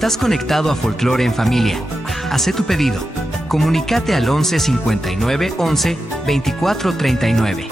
Estás conectado a Folklore en Familia. Haz tu pedido. Comunicate al 11 59 11 24 39.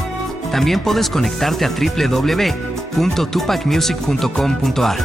También puedes conectarte a www.tupacmusic.com.ar.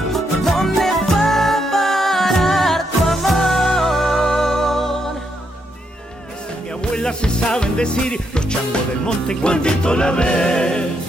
Mi abuela se saben decir los changos del monte cuantito la ves.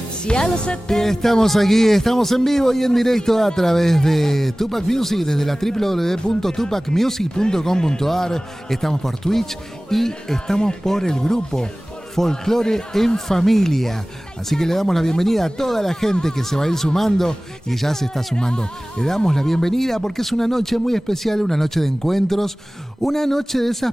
Estamos aquí, estamos en vivo y en directo a través de Tupac Music, desde la www.tupacmusic.com.ar. Estamos por Twitch y estamos por el grupo Folclore en Familia. Así que le damos la bienvenida a toda la gente que se va a ir sumando y ya se está sumando. Le damos la bienvenida porque es una noche muy especial, una noche de encuentros, una noche de esas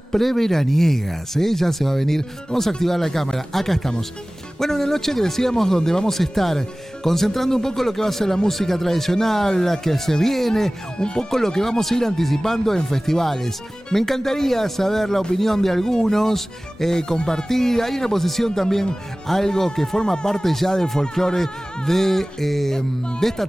preveraniegas. ¿eh? Ya se va a venir. Vamos a activar la cámara. Acá estamos. Bueno, una noche que decíamos donde vamos a estar concentrando un poco lo que va a ser la música tradicional, la que se viene, un poco lo que vamos a ir anticipando en festivales. Me encantaría saber la opinión de algunos, eh, compartir. Hay una posición también, algo que forma parte ya del folclore de, eh, de esta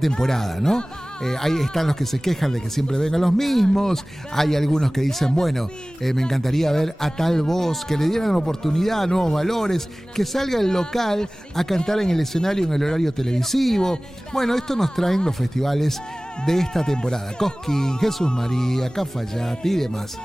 temporada, ¿no? Eh, ahí están los que se quejan de que siempre vengan los mismos. Hay algunos que dicen, bueno, eh, me encantaría ver a tal voz, que le dieran la oportunidad, nuevos valores, que salga el local a cantar en el escenario en el horario televisivo. Bueno, esto nos traen los festivales de esta temporada. Cosquín, Jesús María, Cafayate y demás.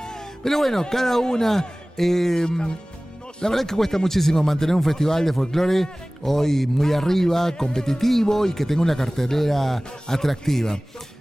Pero bueno, cada una... Em, la verdad es que cuesta muchísimo mantener un festival de folclore hoy muy arriba, competitivo y que tenga una cartelera atractiva.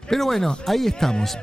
Pero bueno, ahí estamos.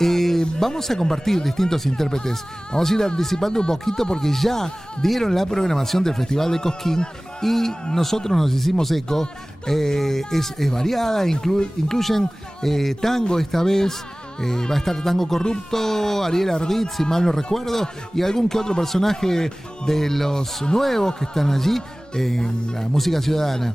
Eh, vamos a compartir distintos intérpretes. Vamos a ir anticipando un poquito porque ya dieron la programación del Festival de Cosquín y nosotros nos hicimos eco. Eh, es, variada, incluyen eh, tango esta vez. Eh, va a estar Tango Corrupto, Ariel Ardit, si mal no recuerdo, y algún que otro personaje de los nuevos que están allí en la música ciudadana.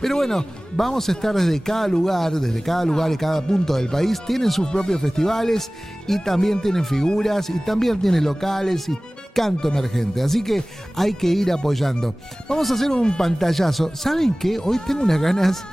Pero bueno, vamos a estar desde cada lugar, desde cada lugar y cada punto del país. Tienen sus propios festivales y también tienen figuras y también tienen locales y canto emergente. Así que hay que ir apoyando. Vamos a hacer un pantallazo. ¿Saben qué? Hoy tengo unas ganas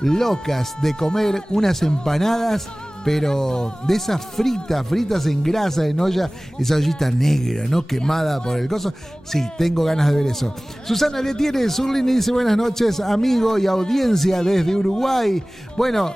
locas de comer unas empanadas pero de esas fritas, fritas en grasa, en olla, esa ollita negra, ¿no? Quemada por el coso. Sí, tengo ganas de ver eso. Susana Letiere Zurlini dice buenas noches, amigo y audiencia desde Uruguay. Bueno,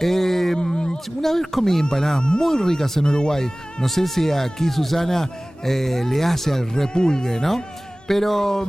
em, una vez comí empanadas muy ricas en Uruguay. No sé si aquí Susana eh, le hace al repulgue, ¿no? Pero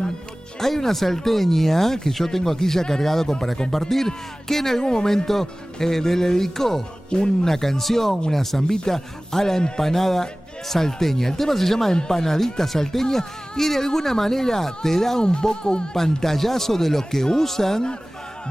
hay una salteña que yo tengo aquí ya cargado para compartir, que en algún momento eh, le dedicó una canción, una zambita a la empanada salteña. El tema se llama Empanadita salteña y de alguna manera te da un poco un pantallazo de lo que usan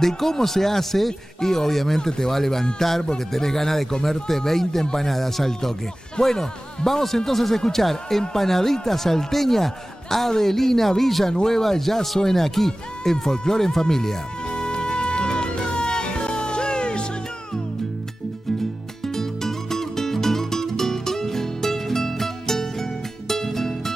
de cómo se hace y obviamente te va a levantar porque tenés ganas de comerte 20 empanadas al toque. Bueno, vamos entonces a escuchar Empanadita Salteña Adelina Villanueva ya suena aquí en Folklore en Familia.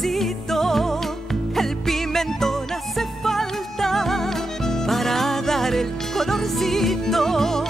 Despacito. El pimentón hace falta para dar el colorcito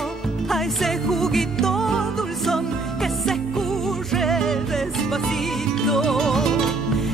a ese juguito dulzón que se escurre despacito.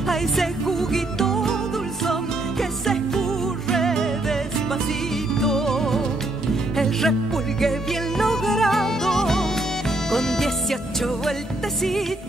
A ese juguito dulzón que se escurre despacito. El repulgue bien logrado con 18 vueltecitas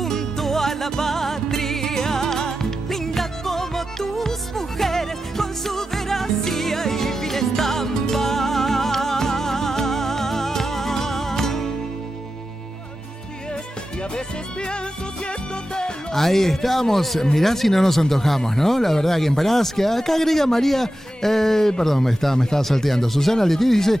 estamos, mirá si no nos antojamos, ¿no? La verdad que empanadas, que acá agrega María, eh, perdón, me estaba, me estaba salteando. Susana Letiz dice,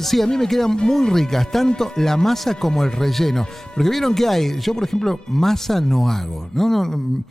sí, a mí me quedan muy ricas, tanto la masa como el relleno. Porque vieron que hay, yo por ejemplo, masa no hago, ¿no?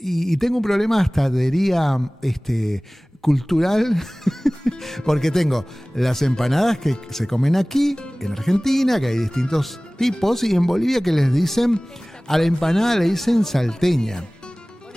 y tengo un problema hasta diría este, cultural, porque tengo las empanadas que se comen aquí, en Argentina, que hay distintos tipos, y en Bolivia que les dicen, a la empanada le dicen salteña.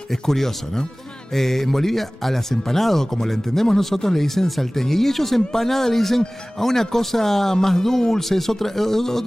Es curioso, ¿no? Eh, en Bolivia a las empanadas, como la entendemos nosotros, le dicen salteña. Y ellos empanada le dicen a una cosa más dulce, es otra,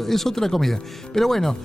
es otra comida. Pero bueno,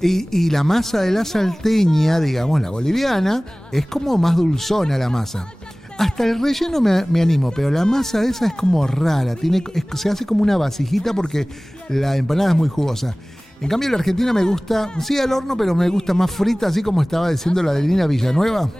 y, la masa de la salteña, digamos, la boliviana, es como más dulzona la masa. Hasta el relleno me, animo, pero la masa esa es como rara, tiene, se hace como una vasijita porque la empanada es muy jugosa. En cambio, la Argentina me gusta, sí al horno, pero me gusta más frita, así como estaba diciendo la de Lina Villanueva.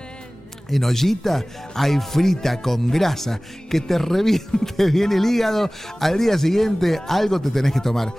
En ollita hay frita con grasa que te reviente bien el hígado. Al día siguiente algo te tenés que tomar.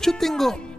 Yo tengo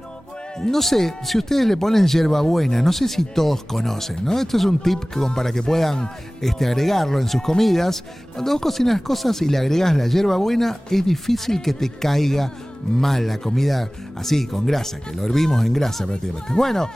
no sé, si ustedes le ponen hierbabuena, no sé si todos conocen, ¿no? Esto es un tip para que puedan este, agregarlo en sus comidas. Cuando vos cocinas cosas y le agregas la hierbabuena, es difícil que te caiga mal la comida así, con grasa, que lo hervimos en grasa prácticamente. Bueno,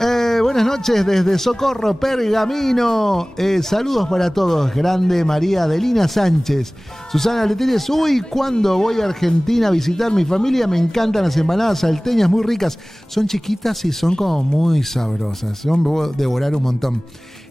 eh, buenas noches desde Socorro, Pergamino. Eh, saludos para todos. Grande María Adelina Sánchez. Susana Letelies. Uy, cuando voy a Argentina a visitar mi familia, me encantan las empanadas salteñas muy ricas. Son chiquitas y son como muy sabrosas. Son devorar un montón.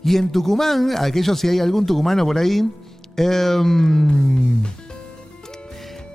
Y en Tucumán, aquellos si hay algún tucumano por ahí. em,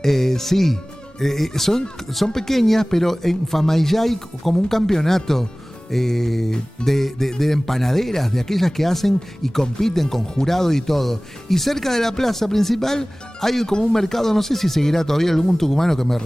eh, sí, eh, son, son pequeñas, pero en Famayá hay como un campeonato eh, de, de- de empanaderas, de aquellas que hacen y compiten con jurado y todo. Y cerca de la plaza principal hay como un mercado, no sé si seguirá todavía algún tucumano que me,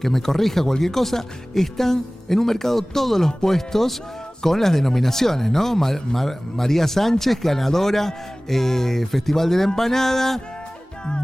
que me corrija cualquier cosa, están en un mercado todos los puestos con las denominaciones, ¿no? Mar- Mar- María Sánchez, ganadora, eh, Festival de la Empanada,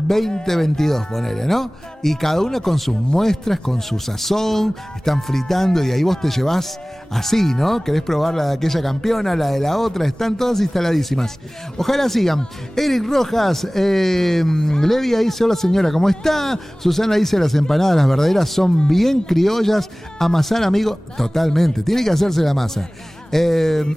2022, ponele, ¿no? Y cada una con sus muestras, con su sazón, están fritando y ahí vos te llevás así, ¿no? Querés probar la de aquella campeona, la de la otra, están todas instaladísimas. Ojalá sigan. Eric Rojas, eh, Levia dice, hola señora, ¿cómo está? Susana dice, las empanadas, las verdaderas, son bien criollas. Amasar, amigo, totalmente, tiene que hacerse la masa. Eh,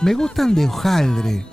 me gustan de hojaldre.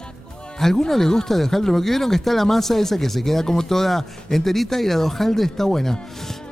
¿A alguno le gusta de hojaldre? Porque vieron que está la masa esa que se queda como toda enterita y la de hojaldre está buena.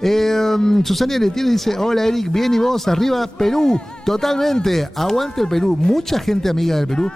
Eh, Susana Letier dice, hola Eric, bien y vos, arriba Perú, totalmente, aguante el Perú, mucha gente amiga del Perú.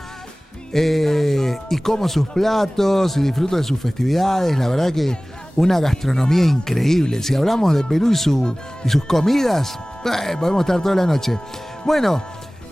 Eh, y como sus platos y disfruto de sus festividades, la verdad que una gastronomía increíble. Si hablamos de Perú y, su, y sus comidas, eh, podemos estar toda la noche. Bueno,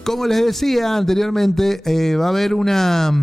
como les decía anteriormente, eh, va a haber una...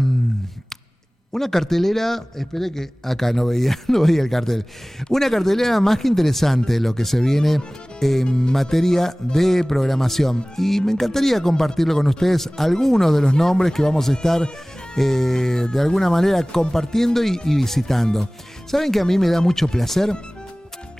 una cartelera, espere que acá no veía, no veía el cartel. Una cartelera más que interesante lo que se viene en materia de programación. Y me encantaría compartirlo con ustedes algunos de los nombres que vamos a estar eh, de alguna manera compartiendo y visitando. Saben que a mí me da mucho placer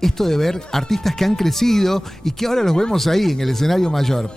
esto de ver artistas que han crecido y que ahora los vemos ahí en el escenario mayor.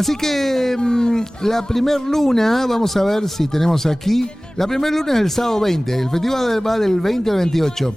Así que mm, la primer luna, vamos a ver si tenemos aquí. La primera luna es el sábado 20, el festival va del 20 al 28.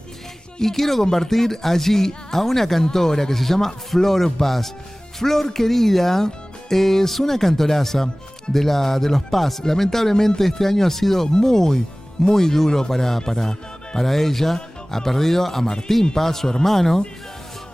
y quiero compartir allí a una cantora que se llama Flor Paz. Flor querida es una cantoraza de, la, de los Paz. Lamentablemente este año ha sido muy, muy duro para, para, para ella. Ha perdido a Martín Paz, su hermano,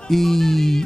y,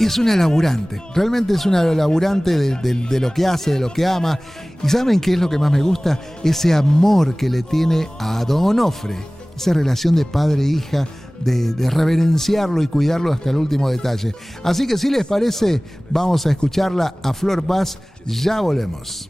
y es una laburante. Realmente es una laburante de, lo que hace, de lo que ama. ¿Y saben qué es lo que más me gusta? Ese amor que le tiene a Don Onofre. Esa relación de padre e hija, de, reverenciarlo y cuidarlo hasta el último detalle. Así que si les parece, vamos a escucharla a Flor Paz. Ya volvemos.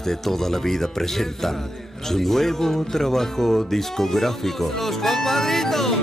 De toda la vida presentan su nuevo trabajo discográfico. Los compadritos.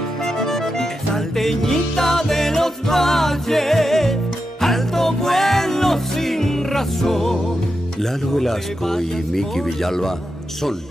Salteñita de los valles, alto vuelo sin razón. Lalo Velasco y Miki Villalba son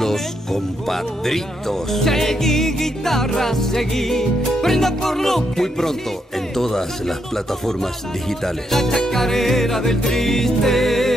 los compadritos. Seguí guitarra, seguí, prenda por lo Muy pronto en todas las plataformas digitales. la chacarera del triste.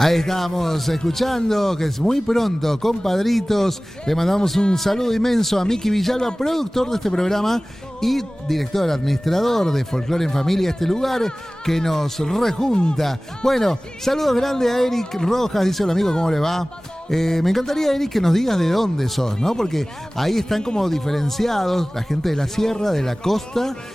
Ahí estamos escuchando, que es muy pronto, compadritos. Le mandamos un saludo inmenso a Miki Villalba, productor de este programa y director administrador de Folklore en Familia, este lugar que nos rejunta. Bueno, saludos grandes a Eric Rojas, dice el amigo, ¿cómo le va? Eh, me encantaría, Eric, que nos digas de dónde sos, ¿no? Porque ahí están como diferenciados la gente de la sierra, de la costa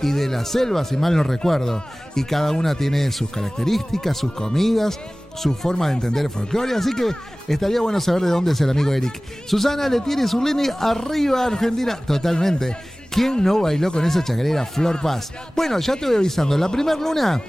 y de la selva, si mal no recuerdo. Y cada una tiene sus características, sus comidas, su forma de entender el folclore. Así que estaría bueno saber de dónde es el amigo Eric. Susana le tiene su línea arriba, Argentina. Totalmente. ¿Quién no bailó con esa chacarera Flor Paz? Bueno, ya te voy avisando. La primera luna,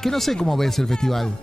que no sé cómo ves el festival.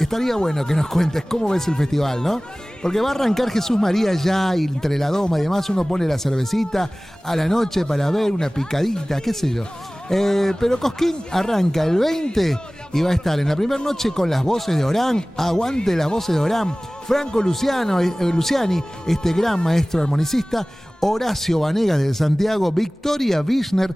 Estaría bueno que nos cuentes cómo ves el festival, ¿no? Porque va a arrancar Jesús María ya entre la doma y demás uno pone la cervecita a la noche para ver una picadita, qué sé yo. Eh, pero Cosquín arranca el 20 y va a estar en la primera noche con las voces de Orán, aguante las voces de Orán, Franco Luciano, eh, Luciani, este gran maestro armonicista, Horacio Vanegas de Santiago, Victoria Wischner,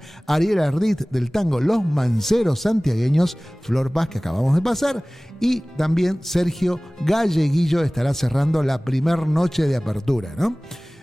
Ariel Ardit del tango Los Manceros Santiagueños, Flor Paz que acabamos de pasar, y también Sergio Galleguillo estará cerrando la primera noche de apertura, ¿no?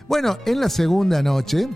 Bueno, en la segunda noche,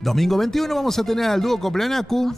domingo 21, vamos a tener al dúo Coplanacu,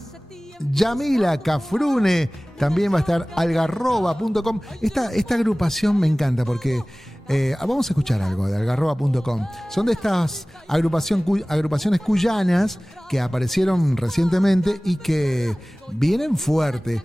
Yamila Cafrune, también va a estar algarroba.com. Esta, esta agrupación me encanta porque eh, vamos a escuchar algo de algarroba.com. Son de estas agrupaciones cuyanas que aparecieron recientemente y que vienen fuerte.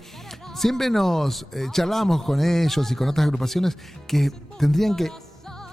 Siempre nos eh, charlamos con ellos y con otras agrupaciones que tendrían que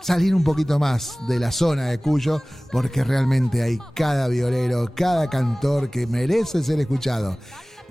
salir un poquito más de la zona de Cuyo, porque realmente hay cada violero, cada cantor que merece ser escuchado.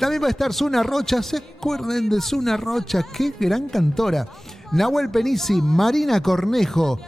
También va a estar Zuna Rocha, ¿se acuerdan de Zuna Rocha? ¡Qué gran cantora! Nahuel Penisi, Marina Cornejo,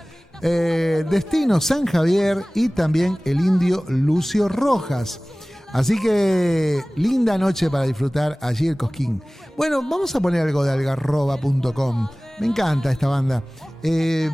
eh, Destino San Javier y también el indio Lucio Rojas. Así que linda noche para disfrutar allí el Cosquín. Bueno, vamos a poner algo de algarroba.com. Me encanta esta banda. Eh,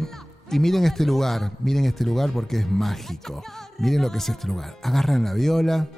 y miren este lugar, miren este lugar porque es mágico. Miren lo que es este lugar. Agarran la viola,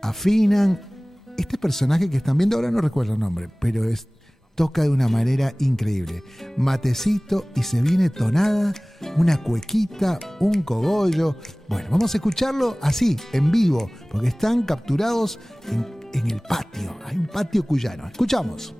afinan. Este personaje que están viendo ahora no recuerdo el nombre, pero es toca de una manera increíble. Matecito y se viene tonada, una cuequita, un cogollo. Bueno, vamos a escucharlo así, en vivo, porque están capturados en, en el patio. Hay un patio cuyano. Escuchamos.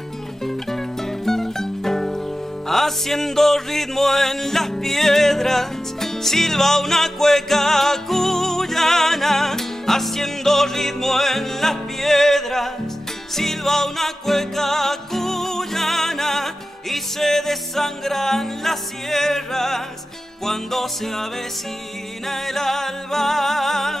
Haciendo ritmo en las piedras, silba una cueca cuyana haciendo ritmo en las piedras, silba una cueca cuyana y se desangran las sierras cuando se avecina el alba.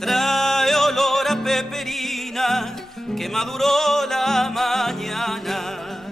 Trae olor a peperina que maduró la mañana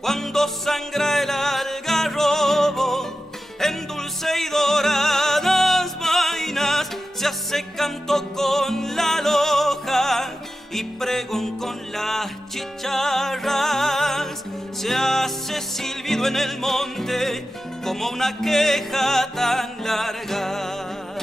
cuando sangra el algarrobo en y doradas vainas se hace canto con la loja y pregón con las chicharras. Se hace silbido en el monte como una queja tan larga.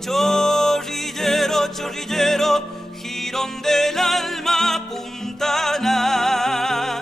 Chorrillero, chorrillero, girón del alma puntana.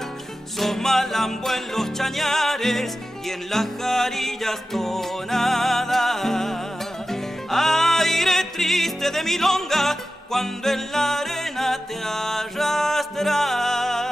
Sos malambo en los chañares y en las jarillas tonadas aire triste de milonga cuando en la arena te arrastras.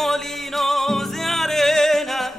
En remolinos de arena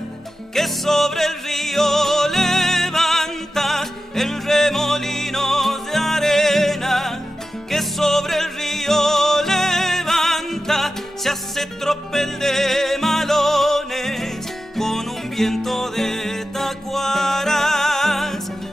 que sobre el río levanta, en remolinos de arena que sobre el río levanta, se hace tropel de malones con un viento de tacuaras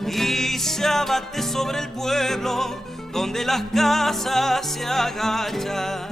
y se abate sobre el pueblo donde las casas se agachan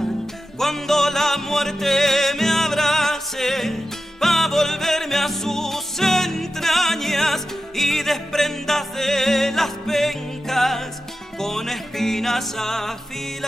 cuando la muerte me abrace, va volverme a sus entrañas y desprendas de las pencas con espinas afiladas,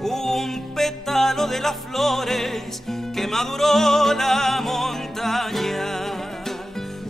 un pétalo de las flores que maduró la montaña.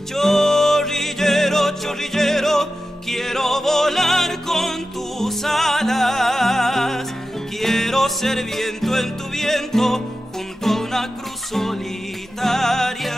Chorrillero, chorrillero, quiero volar con tus alas Quiero ser viento en tu viento junto a una cruz solitaria.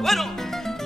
Bueno,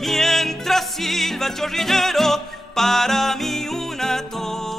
mientras silba chorrillero, para mí una tonada.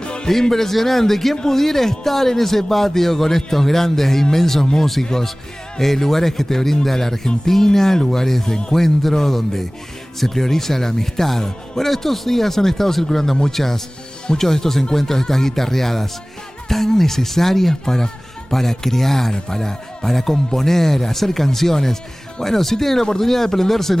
Impresionante. ¿Quién pudiera estar en ese patio con estos grandes e inmensos músicos? Eh, lugares que te brinda la Argentina, lugares de encuentro donde se prioriza la amistad. Bueno, estos días han estado circulando muchas, muchos de estos encuentros, estas guitarreadas, tan necesarias para, para crear, para, para componer, hacer canciones. Bueno, si tienen la oportunidad de prenderse en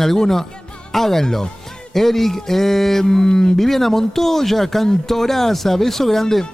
alguno, háganlo. Eric, em, Viviana Montoya, cantoraza, beso grande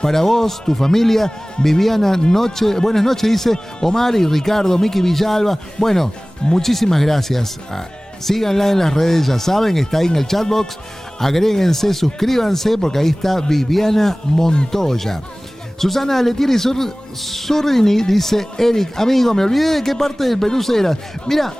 para vos, tu familia. Viviana, noche, buenas noches, dice Omar y Ricardo, Miki Villalba. Bueno, muchísimas gracias. Ah, síganla en las redes, ya saben, está ahí en el chatbox. Agréguense, suscríbanse, porque ahí está Viviana Montoya. Susana Letieri Surrini dice, Eric, amigo, me olvidé de qué parte del Perú eras. Mira,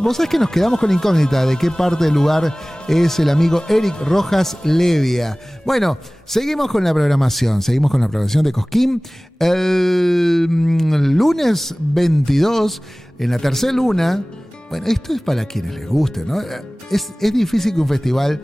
vos sabés que nos quedamos con incógnita de qué parte del lugar es el amigo Eric Rojas Levia. Bueno, seguimos con la programación, seguimos con la programación de Cosquín. El mm, lunes 22, en la tercera luna, bueno, esto es para quienes les guste, ¿no? Es, difícil que un festival...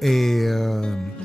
Eh,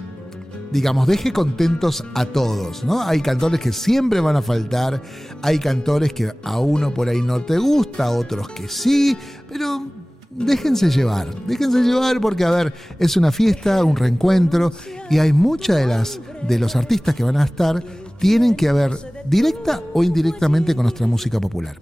digamos, deje contentos a todos, ¿no? Hay cantores que siempre van a faltar, hay cantores que a uno por ahí no te gusta, otros que sí, pero déjense llevar, déjense llevar porque, a ver, es una fiesta, un reencuentro, y hay muchas de las de los artistas que van a estar tienen que ver directa o indirectamente con nuestra música popular.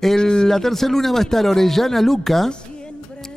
La tercera luna va a estar Orellana Luca,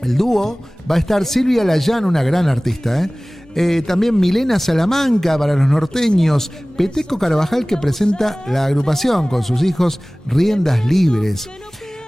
el dúo, va a estar Silvia Layán, una gran artista, ¿eh? Eh, también Milena Salamanca para los norteños. Peteco Carvajal que presenta la agrupación con sus hijos Riendas Libres.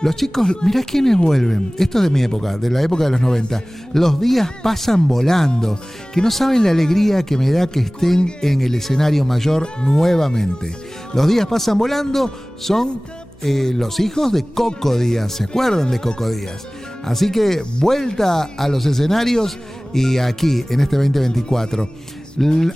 Los chicos, mirá quiénes vuelven. Esto es de mi época, de la época de los 90. Los días pasan volando, que no saben la alegría que me da que estén en el escenario mayor nuevamente. Los días pasan volando son eh, los hijos de Coco Díaz. ¿Se acuerdan de Coco Díaz? Así que vuelta a los escenarios y aquí en este 2024.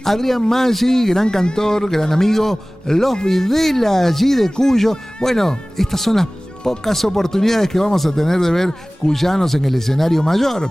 Adrián Maggi, gran cantor, gran amigo. Los Videla allí de Cuyo. Bueno, estas son las pocas oportunidades que vamos a tener de ver cuyanos en el escenario mayor.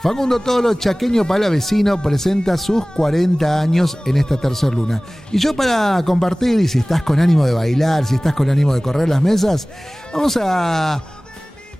Facundo Tolo, chaqueño palavecino, presenta sus 40 años en esta tercera luna. Y yo para compartir, y si estás con ánimo de bailar, si estás con ánimo de correr las mesas, vamos a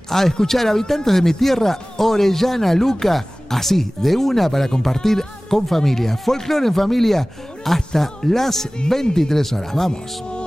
a escuchar Habitantes de mi Tierra, Orellana Luca, así, de una para compartir con familia. Folclore en familia hasta las 23 horas. Vamos.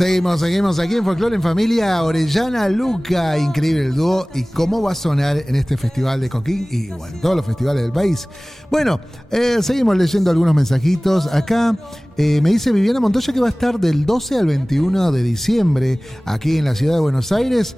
Seguimos, seguimos aquí en Folklore en Familia. Orellana Luca, increíble el dúo. ¿Y cómo va a sonar en este festival de Coquín? Y bueno, todos los festivales del país. Bueno, eh, seguimos leyendo algunos mensajitos. Acá eh, me dice Viviana Montoya que va a estar del 12 al 21 de diciembre aquí en la ciudad de Buenos Aires.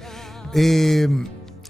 Eh,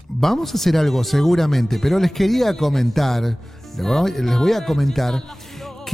vamos a hacer algo seguramente, pero les quería comentar, les voy a comentar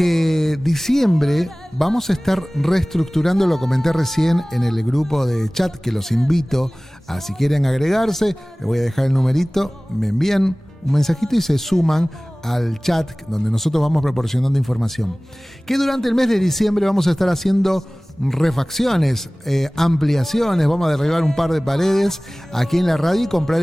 que diciembre vamos a estar reestructurando, lo comenté recién en el grupo de chat, que los invito a si quieren agregarse, les voy a dejar el numerito, me envían un mensajito y se suman al chat donde nosotros vamos proporcionando información. Que durante el mes de diciembre vamos a estar haciendo refacciones, eh, ampliaciones, vamos a derribar un par de paredes aquí en la radio y comprar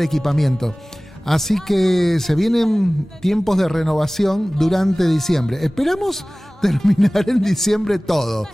equipamiento. Así que se vienen tiempos de renovación durante diciembre. Esperamos terminar en diciembre todo.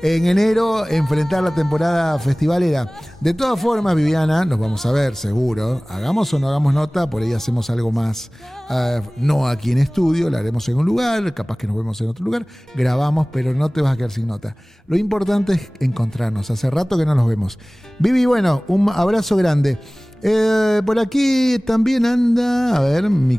En enero enfrentar la temporada festivalera. De todas formas, Viviana, nos vamos a ver seguro. Hagamos o no hagamos nota, por ahí hacemos algo más, ah, no aquí en estudio, la haremos en un lugar, capaz que nos vemos en otro lugar, grabamos, pero no te vas a quedar sin nota. Lo importante es encontrarnos. Hace rato que no nos vemos. Vivi, bueno, un abrazo grande. Eh, por aquí también anda, a ver, mi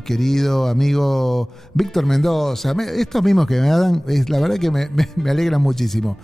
querido amigo Víctor Mendoza. estos mismos que me dan, es, la verdad que me, me, alegran muchísimo.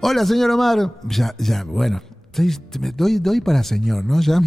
Hola, señor Omar. Ya, ya, bueno, doy, doy para señor, ¿no? ¿Ya?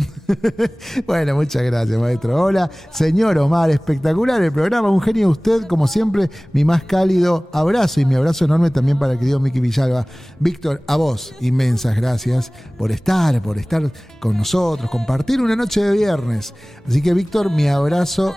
bueno, muchas gracias, maestro. Hola, señor Omar, espectacular el programa, un genio usted, como siempre, mi más cálido abrazo y mi abrazo enorme también para el querido Miki Villalba. Víctor, a vos, inmensas gracias por estar, por estar con nosotros, compartir una noche de viernes. Así que, Víctor, mi abrazo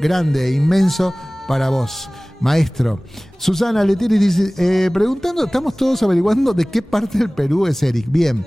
grande e inmenso para vos. Maestro. Susana Letieri dice, eh, preguntando, estamos todos averiguando de qué parte del Perú es Eric. Bien,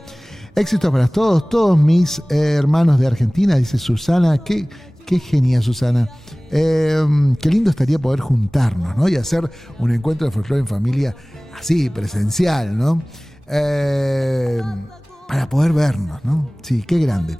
Éxitos para todos, todos mis eh, hermanos de Argentina, dice Susana. Qué, qué genia, Susana. Em, qué lindo estaría poder juntarnos, ¿no? Y hacer un encuentro de folclore en familia así, presencial, ¿no? Em, para poder vernos, ¿no? Sí, qué grande.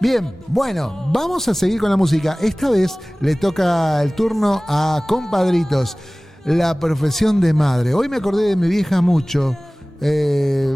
Bien, bueno, vamos a seguir con la música. Esta vez le toca el turno a compadritos, la profesión de madre. Hoy me acordé de mi vieja mucho. Eh,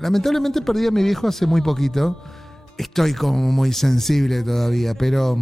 lamentablemente perdí a mi viejo hace muy poquito. Estoy como muy sensible todavía, pero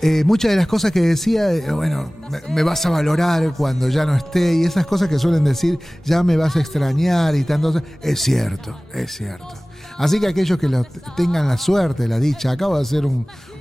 eh, muchas de las cosas que decía, eh, bueno, me, vas a valorar cuando ya no esté y esas cosas que suelen decir, ya me vas a extrañar y tanto, es cierto, es cierto. Así que aquellos que tengan la suerte, la dicha, acabo de hacer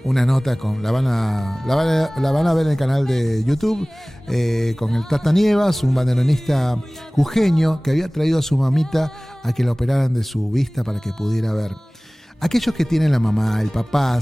una nota con, la van, a, la, van a, ver en el canal de YouTube, eh, con el Tata Nievas, un banderonista jujeño que había traído a su mamita a que la operaran de su vista para que pudiera ver. Aquellos que tienen la mamá, el papá,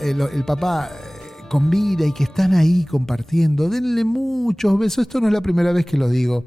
el, el papá eh, con vida y que están ahí compartiendo, denle muchos besos. Esto no es la primera vez que lo digo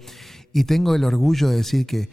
y tengo el orgullo de decir que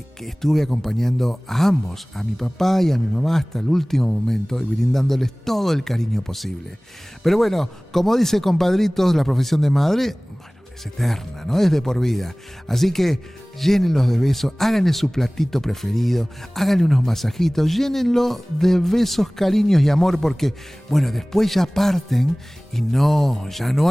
que, estuve acompañando a ambos, a mi papá y a mi mamá hasta el último momento y brindándoles todo el cariño posible. Pero bueno, como dice compadritos, la profesión de madre, bueno, es eterna, ¿no? Es de por vida. Así que llénenlos de besos, háganle su platito preferido, háganle unos masajitos, llénenlo de besos, cariños y amor, porque, bueno, después ya parten y no, ya no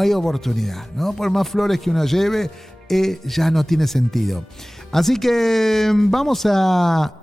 hay oportunidad, ¿no? Por más flores que uno lleve, eh, ya no tiene sentido. Así que mm, vamos a.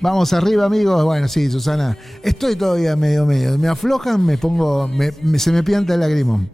Vamos arriba, amigos. Bueno, sí, Susana. Estoy todavía medio medio. Me aflojan, me pongo. se me pianta el lagrimón.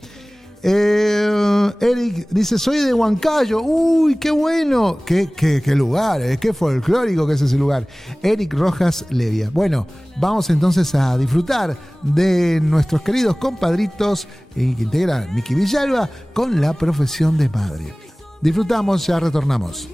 Eh, Eric dice: Soy de Huancayo. Uy, qué bueno. Qué, qué, lugar, eh, qué folclórico que es ese lugar. Eric Rojas Levia. Bueno, vamos entonces a disfrutar de nuestros queridos compadritos que integran Miki Villalba con la profesión de madre. Disfrutamos, ya retornamos.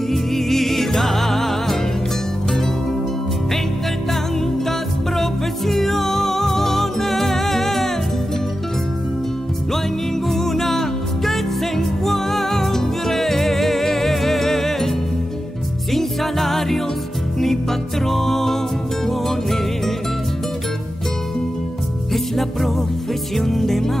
La profesión de madre.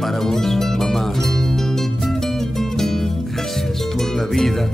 Para vos, mamá. Gracias por la vida.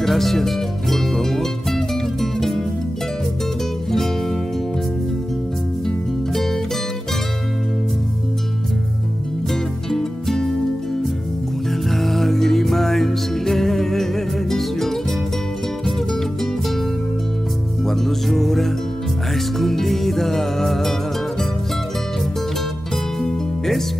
Gracias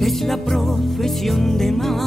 Es la profesión de madre.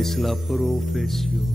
Es la profesión.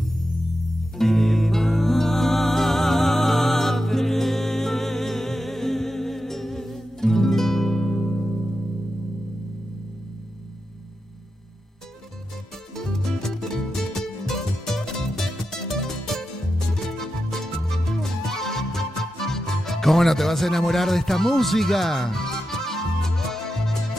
Música?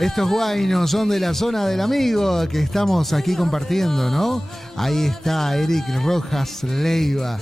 Estos guainos son de la zona del amigo que estamos aquí compartiendo, ¿no? Ahí está Eric Rojas Leiva.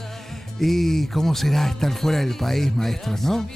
¿Y cómo será estar fuera del país, maestros, no?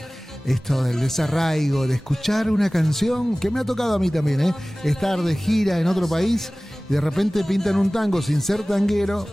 Esto del desarraigo, de escuchar una canción que me ha tocado a mí también, ¿eh? Estar de gira en otro país y de repente pintan un tango sin ser tanguero,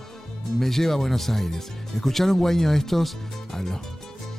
me lleva a Buenos Aires. Escuchar un guaño estos a los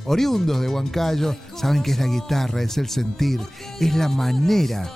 oriundos de Huancayo, saben que es la guitarra, es el sentir, es la manera.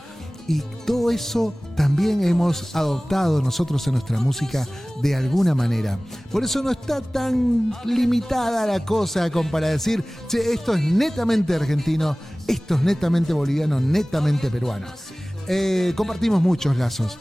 Y todo eso también hemos adoptado nosotros en nuestra música de alguna manera. Por eso no está tan limitada la cosa como para decir, che, esto es netamente argentino, esto es netamente boliviano, netamente peruano. Eh, compartimos muchos lazos.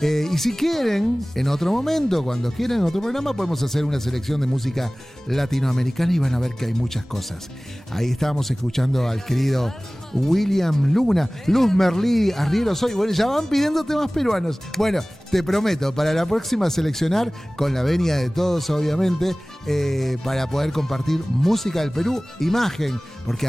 Eh, y si quieren, en otro momento, cuando quieran, en otro programa, podemos hacer una selección de música latinoamericana y van a ver que hay muchas cosas. Ahí estábamos escuchando al querido William Luna, Luz Merlí, Arriero Soy. Bueno, ya van pidiendo temas peruanos. Bueno, te prometo, para la próxima seleccionar, con la venia de todos, obviamente, eh, para poder compartir música del Perú, imagen, porque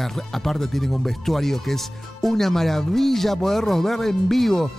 aparte tienen un vestuario que es una maravilla poderlos ver en vivo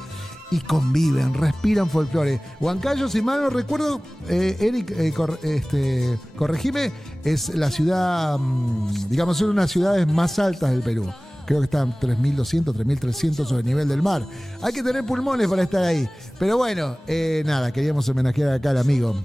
y conviven, respiran folclore. Huancayo, si mal no recuerdo, eh, Eric, eh, este, corregime, es la ciudad, mm, digamos, es una de las ciudades más altas del Perú. creo que está en 3.200, 3.300 sobre el nivel del mar. Hay que tener pulmones para estar ahí. Pero bueno, eh, nada, queríamos homenajear acá al amigo.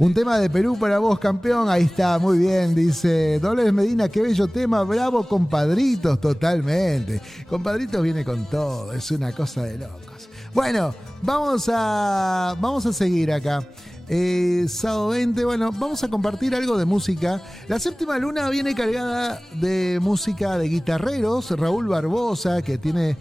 Un tema de Perú para vos, campeón. Ahí está, muy bien. Dice Dolores Medina, qué bello tema. Bravo, compadritos, totalmente. Compadritos viene con todo. Es una cosa de locos. Bueno, vamos a, vamos a seguir acá. Eh, sábado 20, bueno, vamos a compartir algo de música. La séptima luna viene cargada de música de guitarreros. Raúl Barbosa, que tiene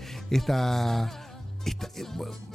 esta, eh,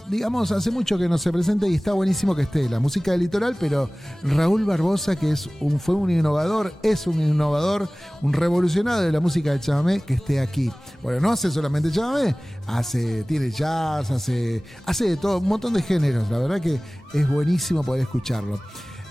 digamos, hace mucho que no se presenta y está buenísimo que esté la música del litoral, pero Raúl Barbosa, que es un, fue un innovador, es un innovador, un revolucionario de la música de chamamé, que esté aquí. Bueno, no hace solamente chamamé, hace, tiene jazz, hace, hace de todo, un montón de géneros. La verdad que es buenísimo poder escucharlo.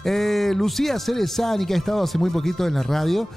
Eh, Lucía Cerezani, que ha estado hace muy poquito en la radio.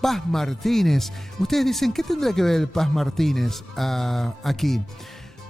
Paz Martínez. Ustedes dicen, ¿qué tendrá que ver Paz Martínez aquí?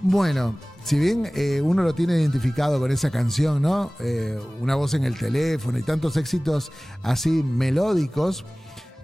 Bueno, si bien eh, uno lo tiene identificado con esa canción, ¿no? Eh, una voz en el teléfono y tantos éxitos así melódicos,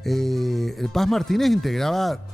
eh, el Paz Martínez integraba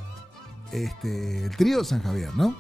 este, el trío San Javier, ¿no?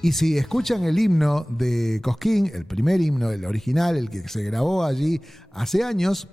Y si escuchan el himno de Cosquín, el primer himno, el original, el que se grabó allí hace años,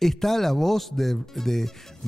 está la voz de,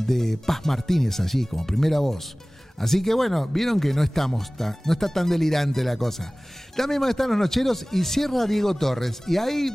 de Paz Martínez allí como primera voz. Así que bueno, vieron que no estamos, no está tan delirante la cosa. También van a los nocheros y cierra Diego Torres. Y ahí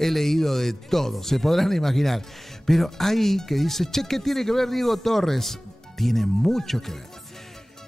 he leído de todo, se podrán imaginar. Pero ahí que dice, che, ¿qué tiene que ver Diego Torres? Tiene mucho que ver.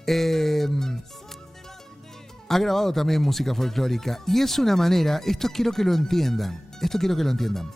Em, ha grabado también música folclórica. Y es una manera, esto quiero que lo entiendan, esto quiero que lo entiendan.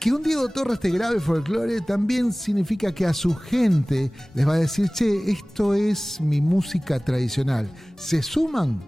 Que un Diego Torres te grabe folclore también significa que a su gente les va a decir, che, esto es mi música tradicional. ¿Se suman?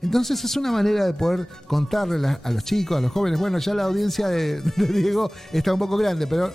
Entonces es una manera de poder contarle a los chicos, a los jóvenes. Bueno, ya la audiencia de, Diego está un poco grande, pero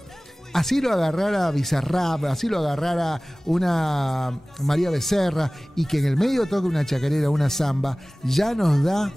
así lo agarrara Bizarrap, así lo agarrara una María Becerra y que en el medio toque una chacarera, una samba, ya nos da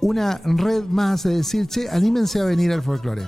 una red más de decir, che, anímense a venir al folclore.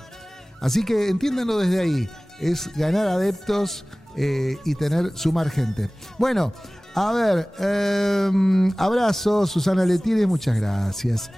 Así que entiéndanlo desde ahí, es ganar adeptos eh, y tener, sumar gente. Bueno, a ver, eh, abrazo, Susana Letires, muchas gracias.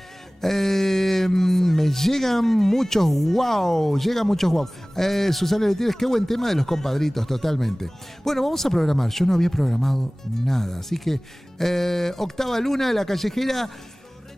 Em, me llegan muchos wow, llegan muchos wow. Eh, Susana Letires, qué buen tema de los compadritos, totalmente. Bueno, vamos a programar. Yo no había programado nada, así que eh, octava luna, la callejera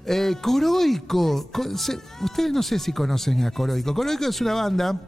eh, Coroico. Ustedes no sé si conocen a Coroico. Coroico es una banda.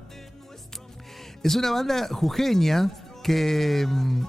Es una banda jujeña que, mm,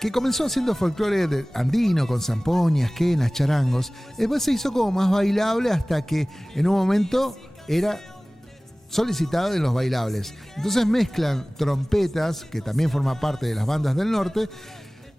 que comenzó haciendo folclore andino con zampoñas, quenas, charangos. Después se hizo como más bailable hasta que en un momento era solicitado en los bailables. Entonces mezclan trompetas, que también forma parte de las bandas del norte,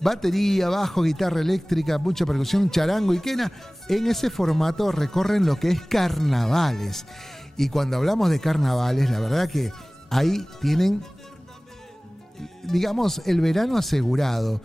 batería, bajo, guitarra eléctrica, mucha percusión, charango y quena. En ese formato recorren lo que es carnavales. Y cuando hablamos de carnavales, la verdad que ahí tienen, digamos, el verano asegurado.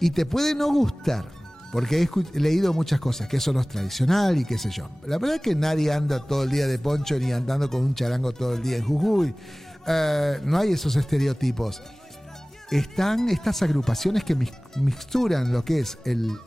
Y te puede no gustar, porque he leído muchas cosas, que eso no es tradicional y qué sé yo. La verdad es que nadie anda todo el día de poncho ni andando con un charango todo el día en Jujuy. Eh, no hay esos estereotipos están estas agrupaciones que mixturan lo que es el,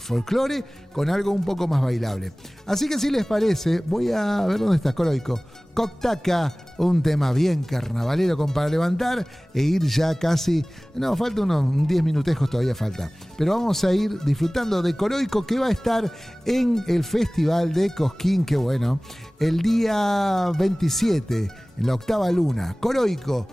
folclore con algo un poco más bailable. Así que si les parece, voy a ver dónde está Coroico. Coctaca, un tema bien carnavalero con para levantar e ir ya casi, no, falta unos 10 minutejos todavía falta. Pero vamos a ir disfrutando de Coroico que va a estar en el Festival de Cosquín, que bueno, el día 27, en la octava luna. Coroico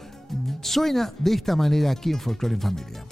suena de esta manera aquí en Folklore en Familia.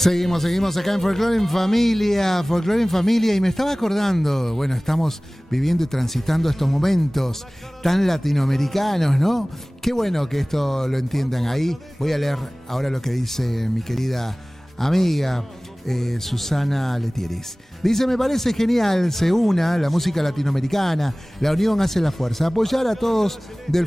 Seguimos, seguimos acá en Folklore en Familia, Folklore en Familia, y me estaba acordando, bueno, estamos viviendo y transitando estos momentos tan latinoamericanos, ¿no? Qué bueno que esto lo entiendan ahí. Voy a leer ahora lo que dice mi querida amiga eh, Susana Letieris. Dice, me parece genial, se una la música latinoamericana, la unión hace la fuerza, apoyar a todos del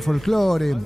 folclore,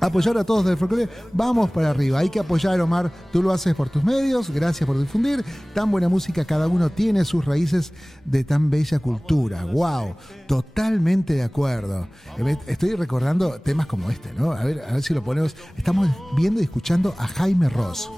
apoyar a todos del folclore. Vamos para arriba, hay que apoyar, Omar. Tú lo haces por tus medios, gracias por difundir. Tan buena música, cada uno tiene sus raíces de tan bella cultura. ¡Wow! Totalmente de acuerdo. Eh, Estoy recordando temas como este, ¿no? A ver, a ver si lo ponemos. Estamos viendo y escuchando a Jaime Ross.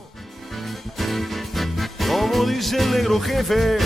Como dice el negro jefe,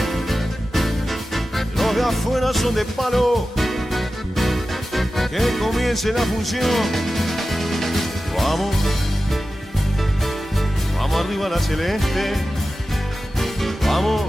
los de afuera son de palo. Que comience la función. Vamos, vamos arriba a la celeste. Vamos.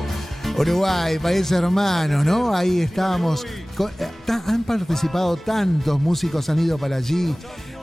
Uruguay, país hermano, ¿no? Ahí estábamos. Eh, Han participado tantos músicos, han ido para allí.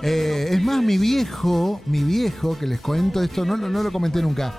Eh, es más, mi viejo, mi viejo, que les cuento esto, no, lo- no lo comenté nunca.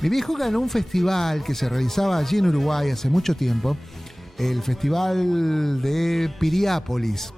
Mi viejo ganó un festival que se realizaba allí en Uruguay hace mucho tiempo, el Festival de Piriápolis,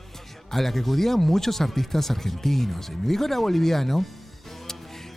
a la que acudían muchos artistas argentinos. Y mi viejo era boliviano,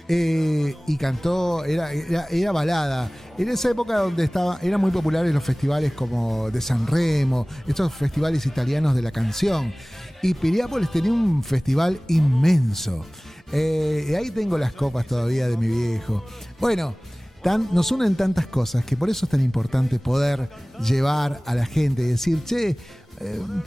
eh, y cantó, era, era, balada. En esa época donde estaba, eran muy populares los festivales como de San Remo, estos festivales italianos de la canción. Y Piriápolis tenía un festival inmenso. Eh, y ahí tengo las copas todavía de mi viejo. Bueno, tan- nos unen tantas cosas que por eso es tan importante poder llevar a la gente y decir, che, eh,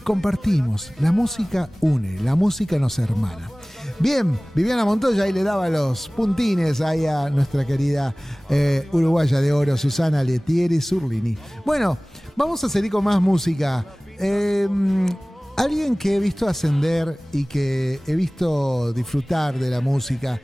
compartimos, la música une, la música nos hermana. Bien, Viviana Montoya ahí le daba los puntines ahí a nuestra querida eh, uruguaya de oro, Susana Letieri Zurlini. Bueno, vamos a seguir con más música. Eh, alguien que he visto ascender y que he visto disfrutar de la música,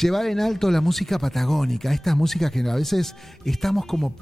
llevar en alto la música patagónica, estas músicas que a veces estamos como,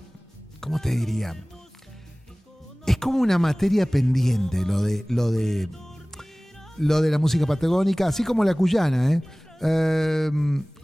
¿cómo te diría? Es como una materia pendiente lo de, lo de, lo de la música patagónica, así como la cuyana. ¿eh? Eh,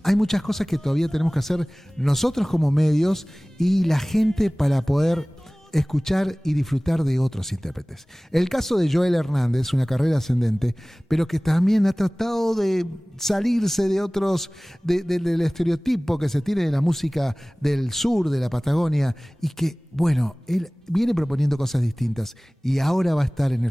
hay muchas cosas que todavía tenemos que hacer nosotros como medios y la gente para poder escuchar y disfrutar de otros intérpretes. El caso de Joel Hernández, una carrera ascendente, pero que también ha tratado de salirse de otros, de- de- del estereotipo que se tiene de la música del sur, de la Patagonia, y que, bueno, él viene proponiendo cosas distintas y ahora va a estar en el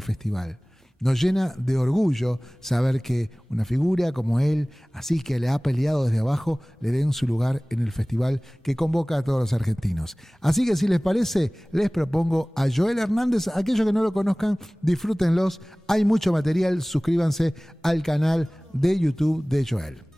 festival. Nos llena de orgullo saber que una figura como él, así que le ha peleado desde abajo, le den su lugar en el festival que convoca a todos los argentinos. Así que si les parece, les propongo a Joel Hernández, aquellos que no lo conozcan, disfrútenlos. Hay mucho material, suscríbanse al canal de YouTube de Joel.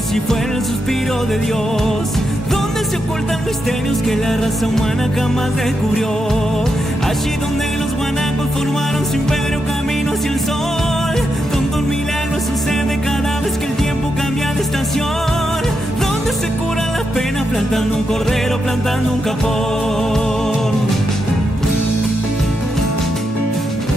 Si fuera el suspiro de Dios. Donde se ocultan misterios que la raza humana jamás descubrió. Allí donde los guanacos formaron su imperio camino hacia el sol. Donde un milagro sucede cada vez que el tiempo cambia de estación. Donde se curan las penas plantando un cordero, plantando un capón.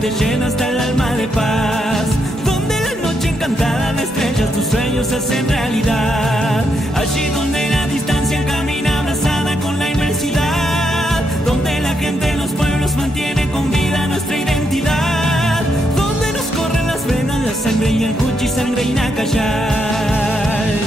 Te llena hasta el alma de paz. Donde la noche encantada de estrellas tus sueños se hacen realidad. Allí donde la distancia camina abrazada con la inmensidad. Donde la gente de los pueblos mantiene con vida nuestra identidad. Donde nos corren las venas, la sangre y el cuchi, sangre y nacayal.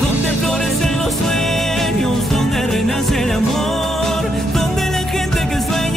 Donde florecen los sueños, donde renace el amor, donde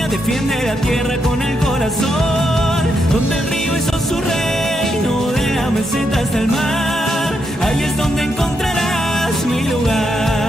defiende la tierra con el corazón, donde el río hizo su reino, de la meseta hasta el mar, ahí es donde encontrarás mi lugar.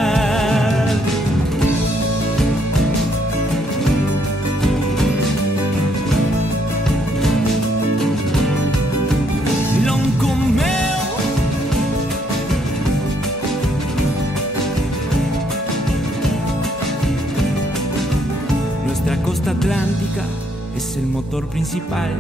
Es el motor principal.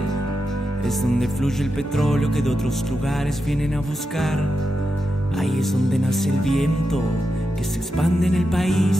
Es donde fluye el petróleo que de otros lugares vienen a buscar. Ahí es donde nace el viento que se expande en el país.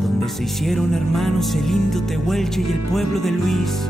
Donde se hicieron hermanos el indio Tehuelche y el pueblo de Luis.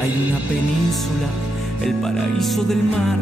Hay una península, el paraíso del mar.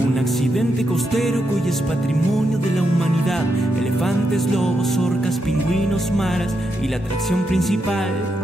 Un accidente costero hoy es patrimonio de la humanidad. Elefantes, lobos, orcas, pingüinos, maras y la atracción principal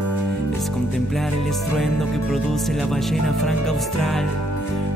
es contemplar el estruendo que produce la ballena franca austral.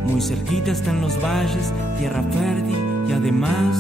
Muy cerquita están los valles, tierra fértil y además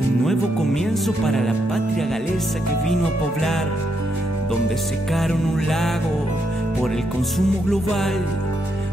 un nuevo comienzo para la patria galesa que vino a poblar, donde secaron un lago por el consumo global.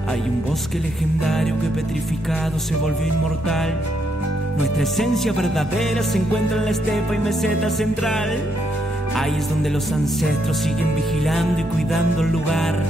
Hay un bosque legendario que petrificado se volvió inmortal. Nuestra esencia verdadera se encuentra en la estepa y meseta central. Ahí es donde los ancestros siguen vigilando y cuidando el lugar.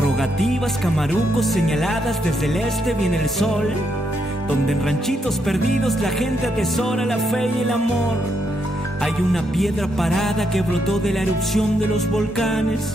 Rogativas, camarucos señaladas desde el este viene el sol. Donde en ranchitos perdidos la gente atesora la fe y el amor. Hay una piedra parada que brotó de la erupción de los volcanes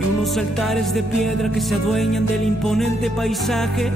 y unos altares de piedra que se adueñan del imponente paisaje,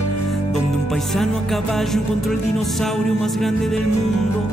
donde un paisano a caballo encontró el dinosaurio más grande del mundo,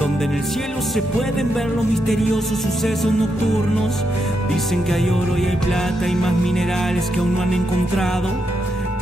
donde en el cielo se pueden ver los misteriosos sucesos nocturnos. Dicen que hay oro y hay plata y más minerales que aún no han encontrado,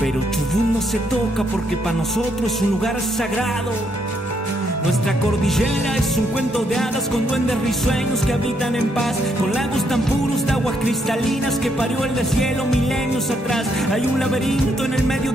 pero Chubut no se toca porque para nosotros es un lugar sagrado. Nuestra cordillera es un cuento de hadas con duendes risueños que habitan en paz, con lagos tan puros de aguas cristalinas que parió el deshielo milenios atrás. Hay un laberinto en el medio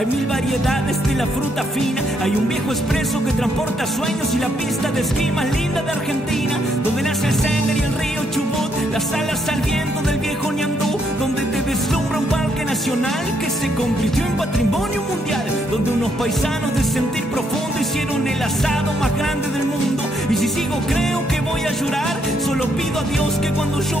hay mil variedades de la fruta fina, hay un viejo expreso que transporta sueños y la pista de esquí más linda de Argentina, donde nace el Sender y el río Chubut, las alas al viento del viejo Ñandú, donde te deslumbra un parque nacional que se convirtió en patrimonio mundial, donde unos paisanos de sentir profundo hicieron el asado más grande del mundo. Y si sigo creo que voy a llorar, solo pido a Dios que cuando yo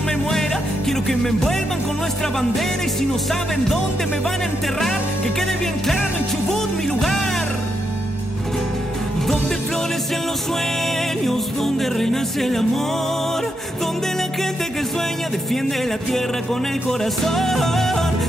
me muera, quiero que me envuelvan con nuestra bandera. Y si no saben dónde me van a enterrar, que quede bien claro en Chubut mi lugar. crecen los sueños, donde renace el amor, donde la gente que sueña defiende la tierra con el corazón,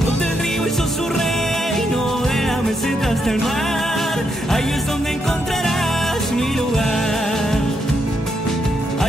donde el río hizo su reino, de la meseta hasta el mar, ahí es donde encontrarás mi lugar,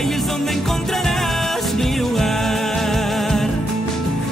ahí es donde encontrarás mi lugar,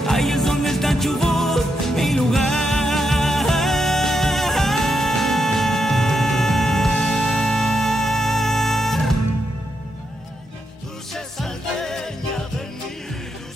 ahí es donde está Chubut, mi lugar.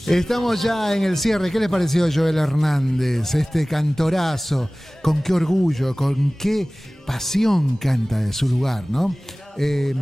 Estamos ya en el cierre. ¿Qué les pareció Joel Hernández? Este cantorazo, con qué orgullo, con qué pasión canta de su lugar, ¿no? Eh,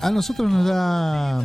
a nosotros nos da,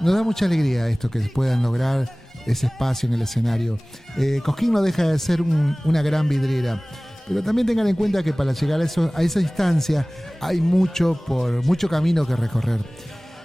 nos da mucha alegría esto que puedan lograr ese espacio en el escenario. Eh, Cosquín no deja de ser un- una gran vidriera. Pero también tengan en cuenta que para llegar a, eso, a esa instancia hay mucho, por, mucho camino que recorrer.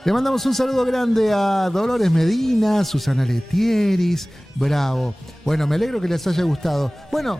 Le mandamos un saludo grande a Dolores Medina, Susana Letieris, bravo. Bueno, me alegro que les haya gustado. Bueno,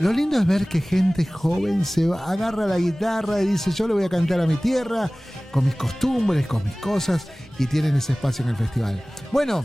lo lindo es ver que gente joven se va- agarra la guitarra y dice yo le voy a cantar a mi tierra, con mis costumbres, con mis cosas, y tienen ese espacio en el festival. Bueno,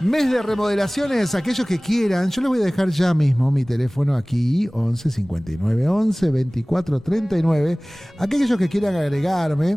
Mes de remodelaciones, aquellos que quieran, yo les voy a dejar ya mismo mi teléfono aquí, 11 59 11 24 39. Aquellos que quieran agregarme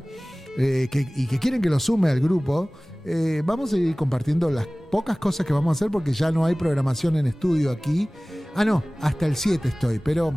eh, que- y que quieren que lo sume al grupo, eh, vamos a ir compartiendo las pocas cosas que vamos a hacer porque ya no hay programación en estudio aquí. Ah, no, hasta el 7 estoy, pero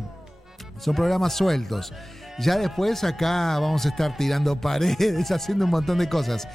son programas sueltos. Ya después acá vamos a estar tirando paredes, haciendo un montón de cosas.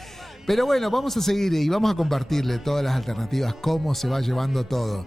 Pero bueno, vamos a seguir y vamos a compartirle todas las alternativas, cómo se va llevando todo.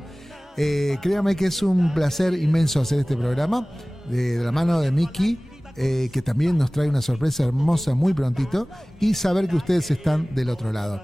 Eh, créame que es un placer inmenso hacer este programa de, de la mano de Miki, eh, que también nos trae una sorpresa hermosa muy prontito y saber que ustedes están del otro lado.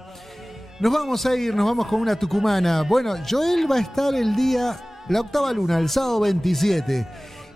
Nos vamos a ir, nos vamos con una tucumana. Bueno, Joel va a estar el día, la octava luna, el sábado 27.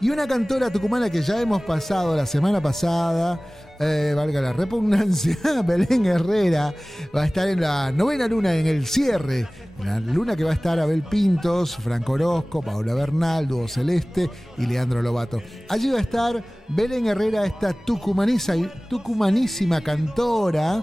Y una cantora tucumana que ya hemos pasado la semana pasada, eh, valga la repugnancia, Belén Herrera, va a estar en la novena luna, en el cierre. La luna que va a estar Abel Pintos, Franco Orozco, Paula Bernal, Dúo Celeste y Leandro Lobato. Allí va a estar Belén Herrera, esta tucumaniza, tucumanísima cantora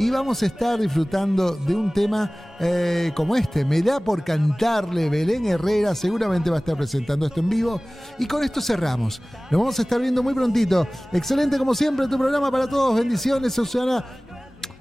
y vamos a estar disfrutando de un tema eh, como este. Me da por cantarle Belén Herrera, seguramente va a estar presentando esto en vivo. Y con esto cerramos. Nos vamos a estar viendo muy prontito. Excelente como siempre tu programa para todos. Bendiciones, Susana.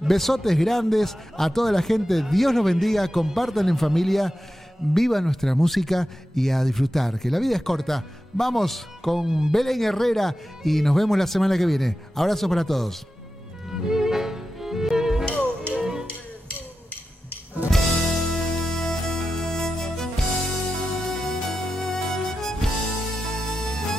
Besotes grandes a toda la gente. Dios los bendiga. Compartan en familia. Viva nuestra música y a disfrutar, que la vida es corta. Vamos con Belén Herrera y nos vemos la semana que viene. Abrazos para todos.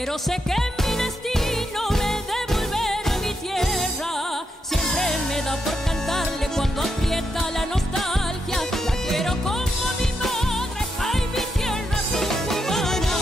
Pero sé que mi destino me debe volver a mi tierra. Siempre me da por cantarle cuando aprieta la nostalgia. La quiero como mi madre, ay mi tierra tucumana.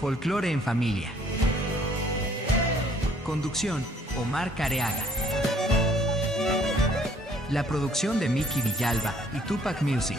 Folclore en familia. Conducción, Omar Careaga. La producción de Mickey Villalba y Tupac Music.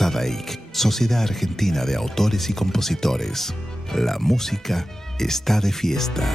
Sadaik, Sociedad Argentina de Autores y Compositores. La música está de fiesta.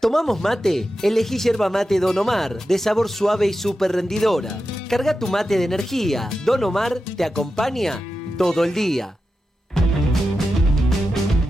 ¿Tomamos mate? Elegí yerba mate Don Omar, de sabor suave y súper rendidora. Carga tu mate de energía. Don Omar te acompaña todo el día.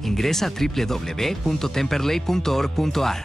Ingresa a www.temperley.org.ar.